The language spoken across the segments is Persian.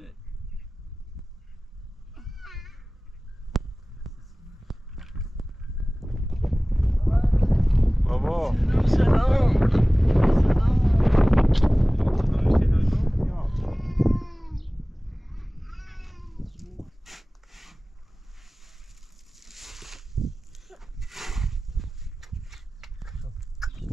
it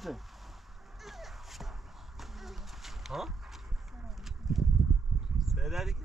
Öte. Ha? Seyrederdik.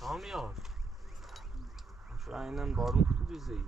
Tamam ya. Şu aynen barmuk gibi zeyi.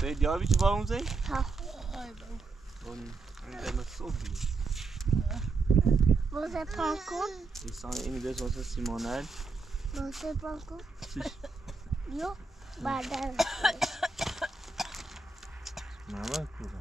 Seyit ya bir şey barmuk zeyi? Ha. Onun önünde nasıl oluyor? Vous êtes pas con? Ils sont immigrés sur cette Simonelle. Vous Mama, kurwa.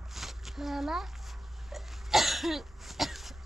Mama?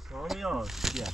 Sami Ostia.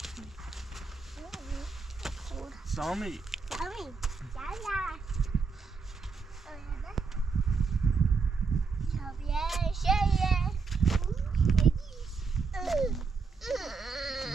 Sami. Sami. Ja, né? ja. Sobie sieje.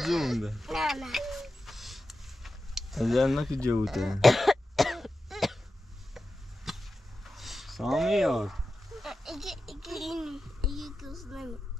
Zunda. Mama. Zanna gdzie u ten?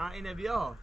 Ha اینه بیا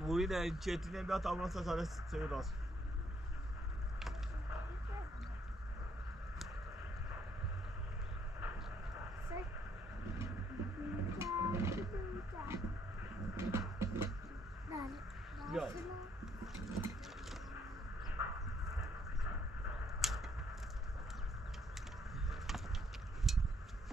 بوی نه چتی نمیاد اون سال سه راست Ja.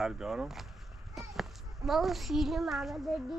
تر بیارم ما اون شیری مامان. دادی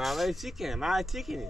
Mama chicken, my chicken.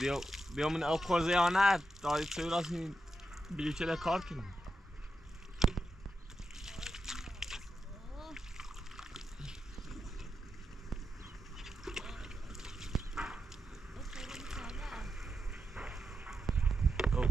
بیا من او کرزه یا نه داری چه راسی بلی چه کار کنیم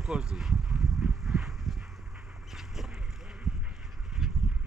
کرزی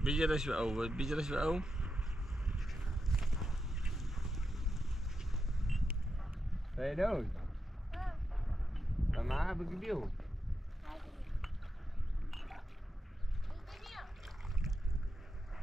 بیجرش به او بیجرش او? viu?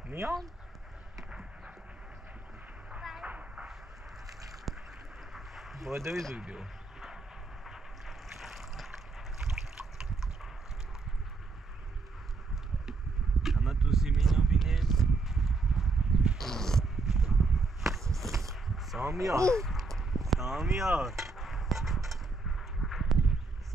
Nenhum? Boa, dois, viu? Tell me off. Tell me off.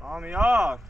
سامیار.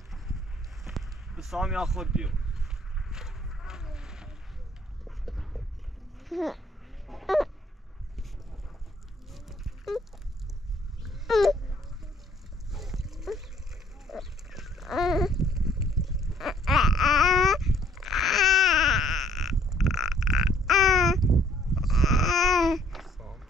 به سامیار خود بیو.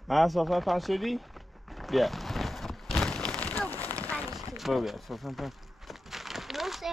من صافه پن شدی؟ بیا. برو بیا صافه پن No sé,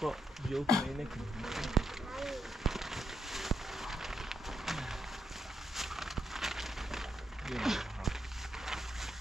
Pô, eu também, né?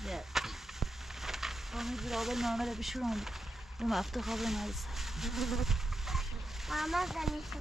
Yeah. Onu bir oğlan normale bir şey oldu. Bu hafta kalınmaz. Mama ganişi.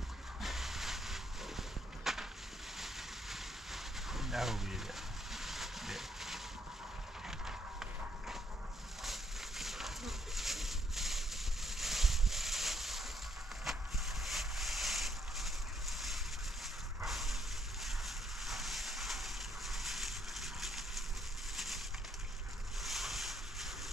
Ne bu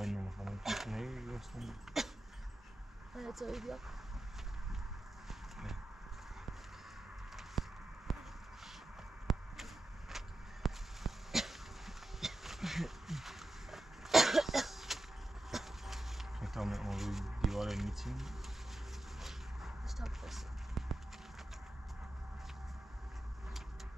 Aynen bakalım. Neyi göstereyim? Evet öyle yok.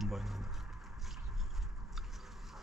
Больнуха.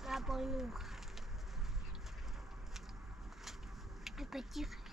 Да, больнуха. И потихо.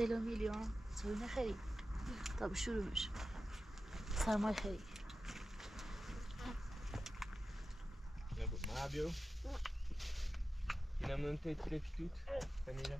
سلو میلیون سوینه خیلی تا شروع میشه سرمای خیلی Ne bu? Ne yapıyor? Yine bunun tetrek tut. Sen yine.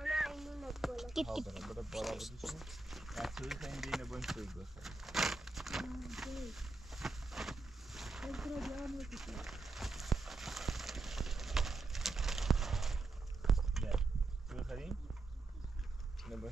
Ana inuna kola. Git git. Burada bara burada. Ya söz sen de yine bunu söz Wil je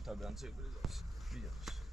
Dan ben ik daar dan zeker dus. Video's.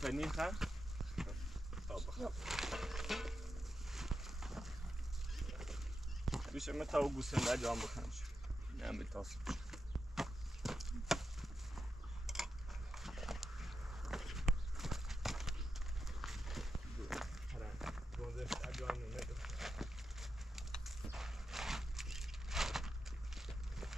Ga je niet gaan? Oh. Piszemy to Augustyn dać wam chęć. Nie my to.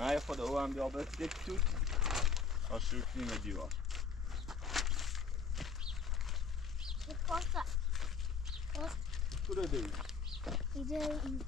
ای خود اومدی آب از دکتور، از شوک نمیادی واسه. تو دویی. این دویی.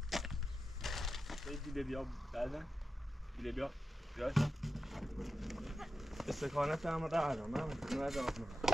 این دویی آب دادن، دویی آب گرچه. از سکه هنر تا هم دادم نه، نمیاد آب نه.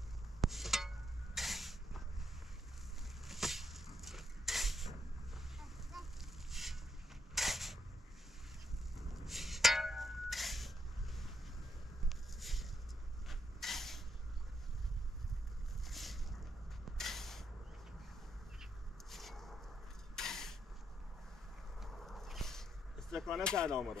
استکانه زد آمده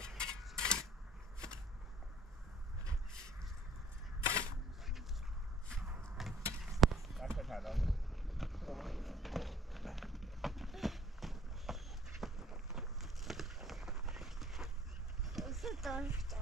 Så törstig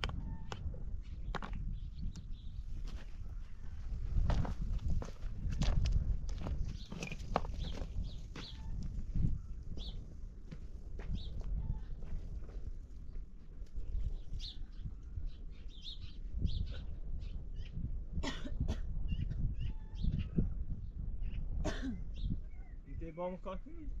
babamı kalkmıyor mu?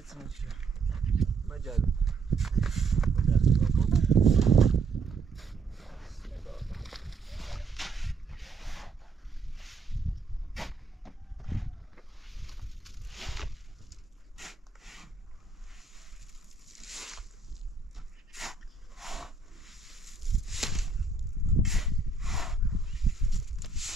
That's not true.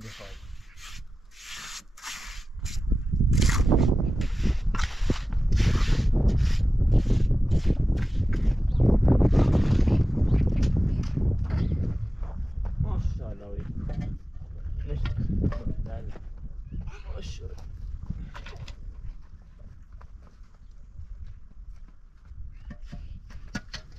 wonderful.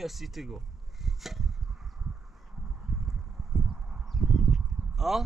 땡겼지 뜨고 어?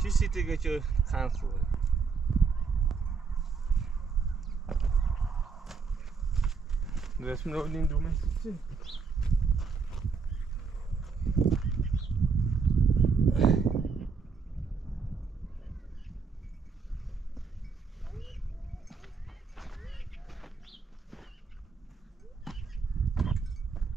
시시 뜨고 저 강포 Du wirst mir noch in den Dummen sitzen.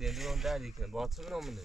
dedi oğlum derdik. Batırın onu bunu.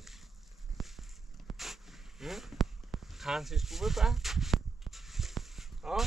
Hı? Kansız bu be. Ha?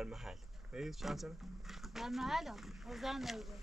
بابری در محل میدید چند سنه؟ در محلم او زن نرو برم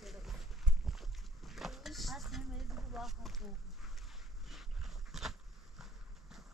بس نمیدی بگو با خوب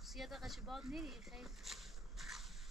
سیاه دقیقه باد میری خیلی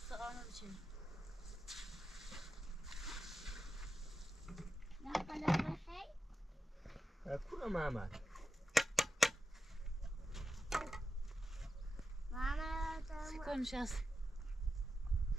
سقانه بچینی نقل بخیر کونه محمد ماما دارم سکر نشست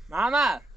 محمد ای بیو بیا برو برو محمد ای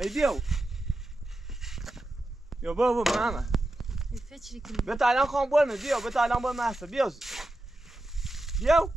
Ei, Dio! Eu vou, vou, mama. Betalhão com bano, Dio. Betalhão bom massa, Deus. Dio!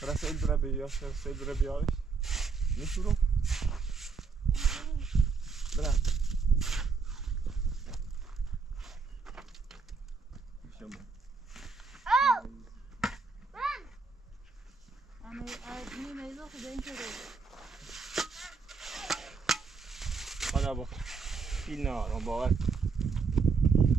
Para sair de rabiós, para sair de rabiós. Misturou.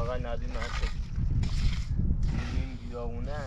داغن ندی محسه این بیاونه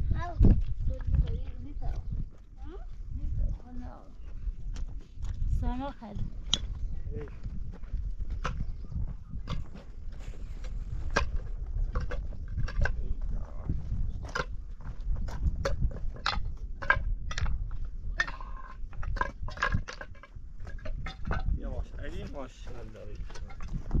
下了雨了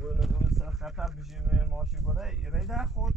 Böyle bunu sen خطر بشیم ماشی بره ایره در خود.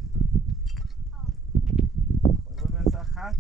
خط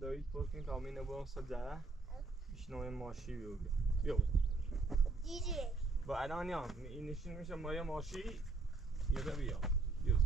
خدایی پوکین تا می نبودم سجاره میشنوی ماشی بیو بیو با الان یا این نشین میشه ما ماشی بیا. بیو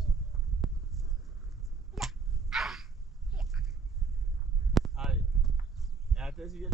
ele é porto. Süper.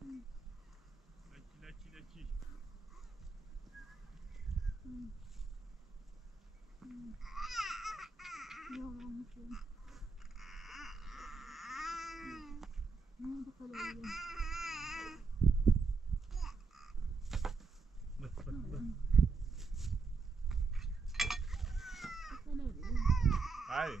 Hej.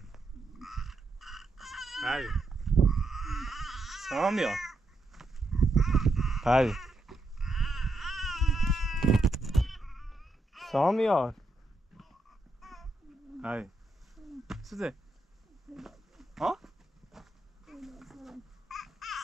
Hej. Samuel. Hej. Samuel. Hej. Co ty? Ha?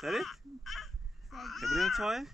Sert? Jag blir ta er.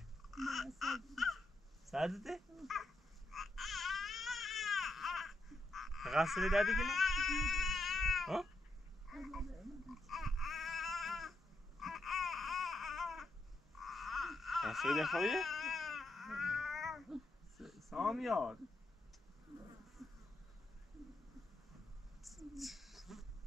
Sadede? غسل Huh? Kan säger det för dig? Samjad.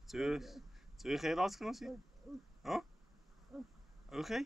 Zullen we geen kunnen zien? Huh? Oké. Okay.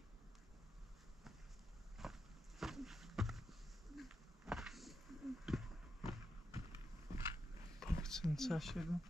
Potent session.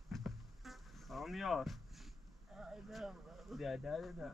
Dede dede.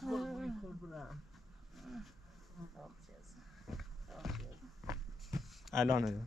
Kurban kurban. الان الان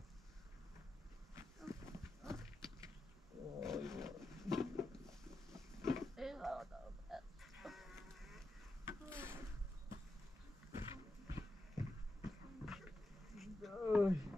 Vay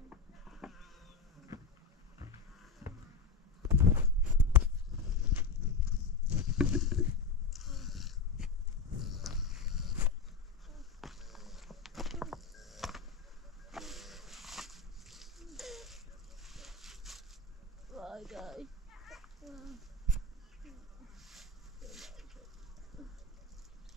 trời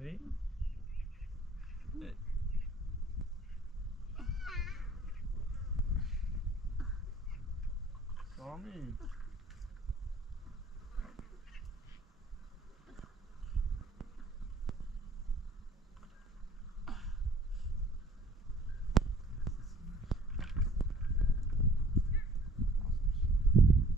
Đấy. Đấy. Tommy.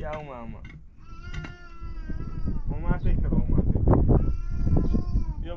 Ya umama. Umama take care, eu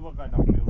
vou care. na welcome.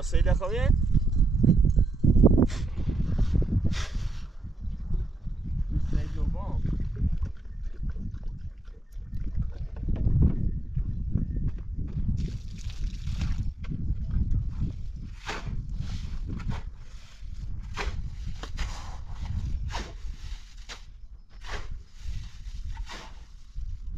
no sé la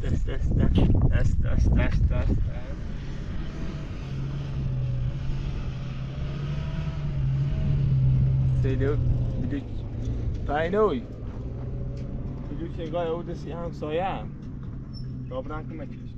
test, test, test, test, test, test, test, test. desce, desce, tá desce. Entendeu? Tainuj, Filho chegou a uda si ham soya. Dobra na kmetisz.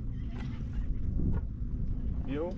Viu?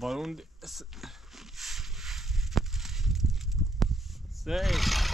balon. Say.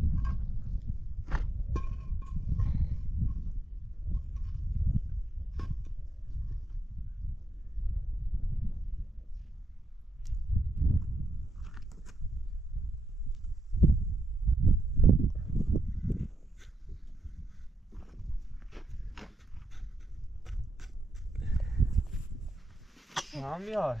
Yağmıyor.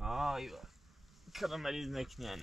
Ay bak. Karamel izmek yani.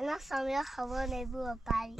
انا سامیا خوانه بو بری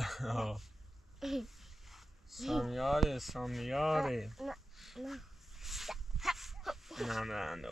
سامیاره سامیاره نه نه نه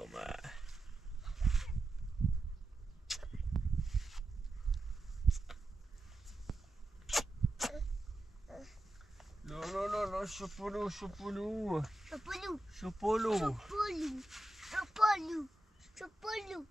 Não, não, não, não, chupulu, chupulu. Chupulu. Chupulu. Chupulu. Chupulu. Chupulu.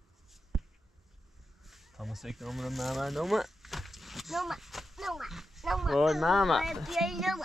Tamo tá, sei que não, não, não, não, não. Não, não, não. Ô, mama. Não,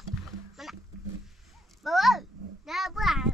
não. Não, não.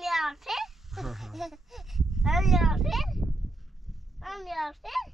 öyle yapsın. öyle yapsın. Öyle yapsın.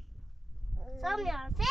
Son yapsın.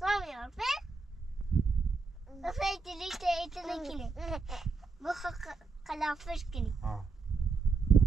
Son yapsın. Öfeytilik de etini kili. Bu kalafır kili.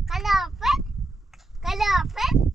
Kalafır. Kalafır.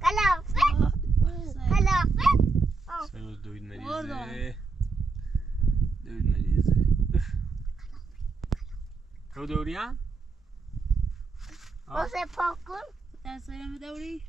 Kalafır. Kalafır. Se nos duymalıyız. Duymalıyız. Kau durian? Ja. Och så popcorn. Där ser jag det blir.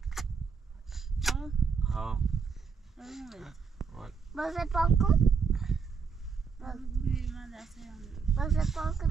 Ja. Ja. Vad ser popcorn?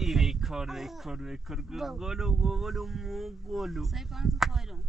Iri korre korre korre golo golo mo golo. Säg på honom så tar jag dem.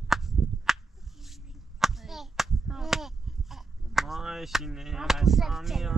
Maaşine asamiya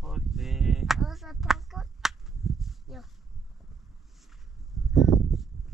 kote.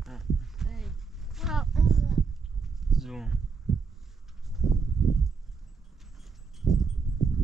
So.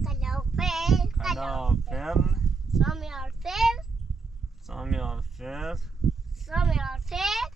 Kalaufen. Kalaufen. Sommerfer. Sommerfer. Sommerfer.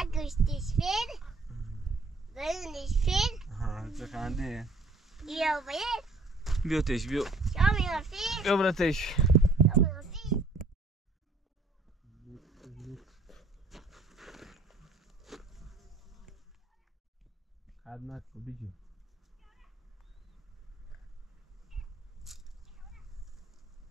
Augustusfer. Venusfer. Co Handy? Jo, vy? Bio tyś, bio. Sommerfer. Dobra tyś. одна победил.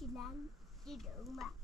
chị đang chị đựng mà?